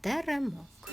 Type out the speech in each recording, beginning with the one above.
Теремок.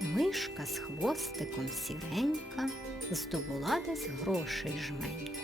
Мишка з хвостиком сіренька здобула десь грошей жменьку.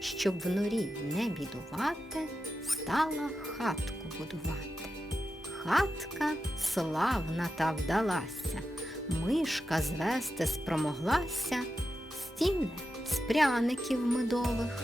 Щоб в норі не бідувати, стала хатку будувати. Хатка славна та вдалася, мишка звести спромоглася, стіни з пряників медових,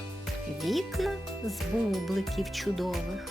вікна з бубликів чудових,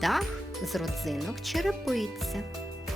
дах з родзинок черепиця,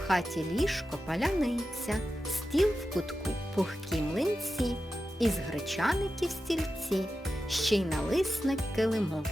хаті ліжко паляниця, стіл в кутку пухкі млинці, із гречаників стільці, ще й налисник килимок.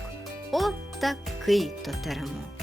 От такий то теремок.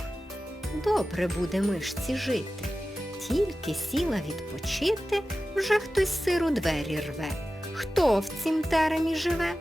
Добре буде мишці жити. Тільки сіла відпочити, вже хтось сиру двері рве. Хто в цім теремі живе?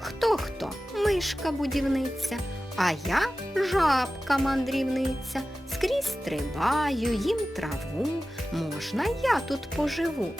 Хто хто? Мишка будівниця, а я жабка мандрівниця. Скрізь стрибаю, їм траву, можна я тут поживу.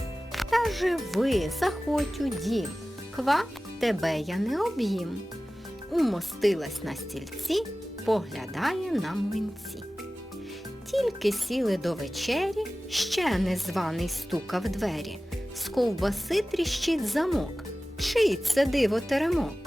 Та живи, заходь у дім, ква тебе я не об'їм. Умостилась на стільці, поглядає на млинці. Тільки сіли до вечері, ще незваний стукав двері. З ковбаси тріщить замок. Чий це диво теремок?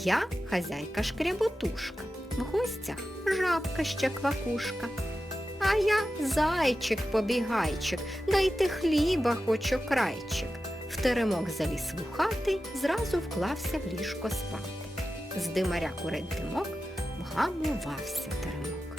Я хазяйка шкряботушка, в гостях жабка ще квакушка. А я зайчик-побігайчик, дайте хліба хоч окрайчик. В теремок заліз вухатий, зразу вклався в ліжко спати. З димаря курить димок, вгамувався теремок.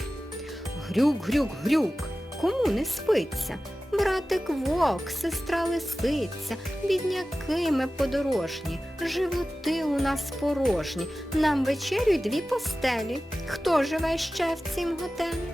Грюк, грюк, грюк, кому не спиться? Братик вовк, сестра лисиця, бідняки ми подорожні, животи у нас порожні, нам вечерю дві постелі. Хто живе ще в цім готелі?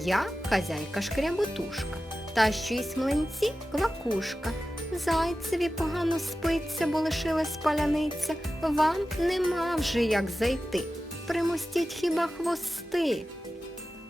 Я хазяйка шкряботушка, та що й млинці квакушка. Зайцеві погано спиться, бо лишилась паляниця. Вам нема вже як зайти. Примостіть хіба хвости.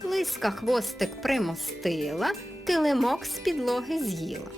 Лиска хвостик примостила, килимок з підлоги з'їла.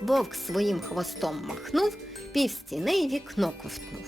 Вовк своїм хвостом махнув, пів стіни й вікно ковтнув.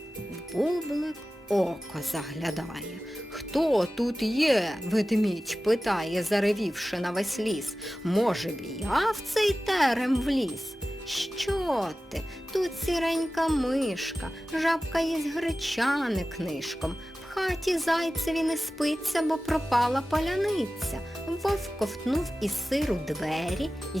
В бублик око заглядає. Хто тут є? ведмідь питає, заревівши на весь ліс. Може б я в цей терем вліз? Що ти? Тут сіренька мишка, жабка їсть гречаник нишком. В хаті зайцеві не спиться, бо пропала паляниця. Вовк ковтнув із сиру двері і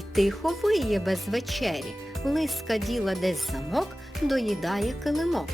тихо виє без вечері. Лиска діла десь замок, доїдає килимок.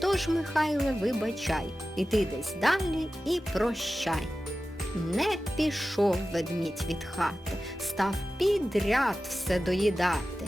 Тож, Михайле, вибачай, іди десь далі і прощай. Не пішов ведмідь від хати, став підряд все доїдати.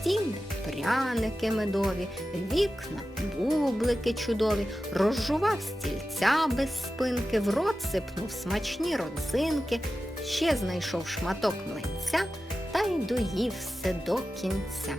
Стіни пряники медові, вікна бублики чудові, розжував стільця без спинки, в рот сипнув смачні родзинки, ще знайшов шматок млинця та й доїв все до кінця.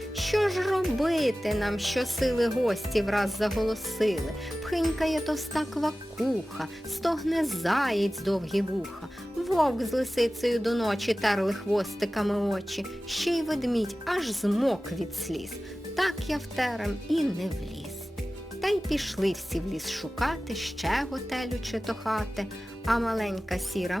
Що ж робити нам, що сили гості враз заголосили? Пхинькає товста квакуха, стогне заєць довгі вуха, вовк з лисицею до ночі терли хвостиками очі, ще й ведмідь аж змок від сліз. Так я в терем і не вліз. Та й пішли всі в ліс шукати ще готелю чи то хати, а маленька сіра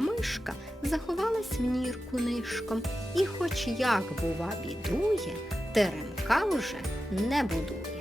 мишка заховалась в нірку нишком і хоч як, бува, бідує, теремка вже не будує.